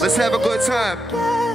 Let's have a good time.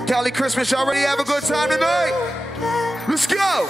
Cali Christmas, y'all ready have a good time tonight? Let's go.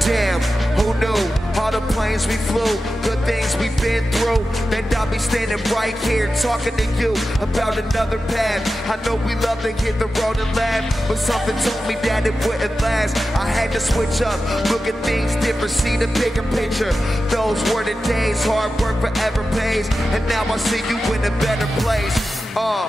Damn, who knew? All the planes we flew, good things we've been through. Then I'll be standing right here talking to you about another path. I know we love to hit the road and laugh, but something told me that it wouldn't last. I had to switch up, look at things different, see the bigger picture. Those were the days, hard work forever pays, and now I see you in a better place. Uh.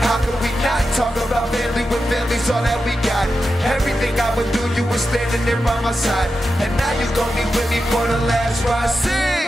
How can we not talk about family when family's all that we got? Everything I would do, you were standing there by my side. And now you gon' be with me for the last ride. Sing!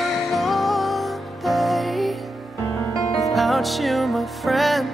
Day without you, my friend.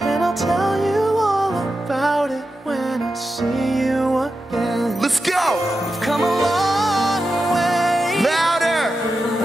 And I'll tell you all about it when I see you again. Let's go! We've come a long way Louder!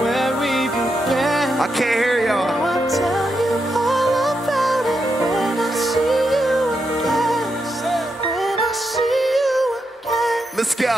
where we began. I can't hear y'all.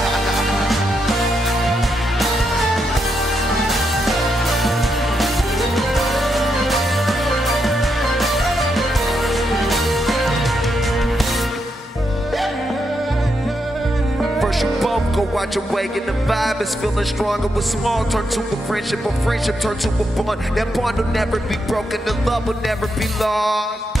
go. Go out your way and the vibe is feeling stronger. With small turn to a friendship, a friendship turn to a bond. That bond will never be broken, the love will never be lost.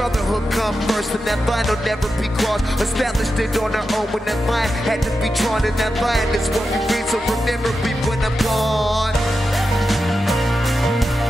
When brotherhood come first, and that line will never be crossed. Established it on our own when that line had to be drawn, and that line is what we read. So remember, we went upon.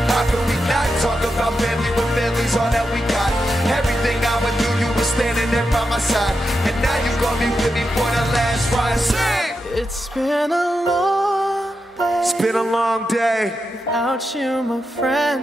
How can we not talk about family when family's all that we got? Everything I went through, you were standing there by my side, and now you gonna be with me for the last ride. Sing! It's been a long day. It's been a long day. without you, my friend.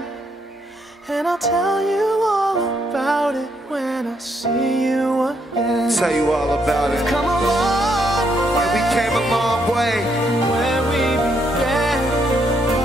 And I'll tell you about it when I see you again. Tell you all about it. Come a long Yeah, we way came a long way. where we began.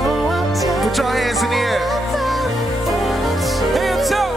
Oh, Put your hands in the air. you about it when I see Hands up!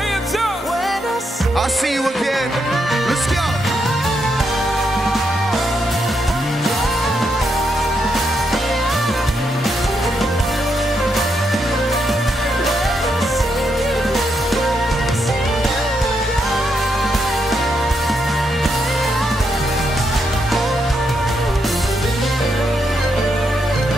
Hands up! When I see you again.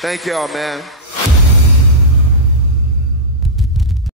Thank y'all, man.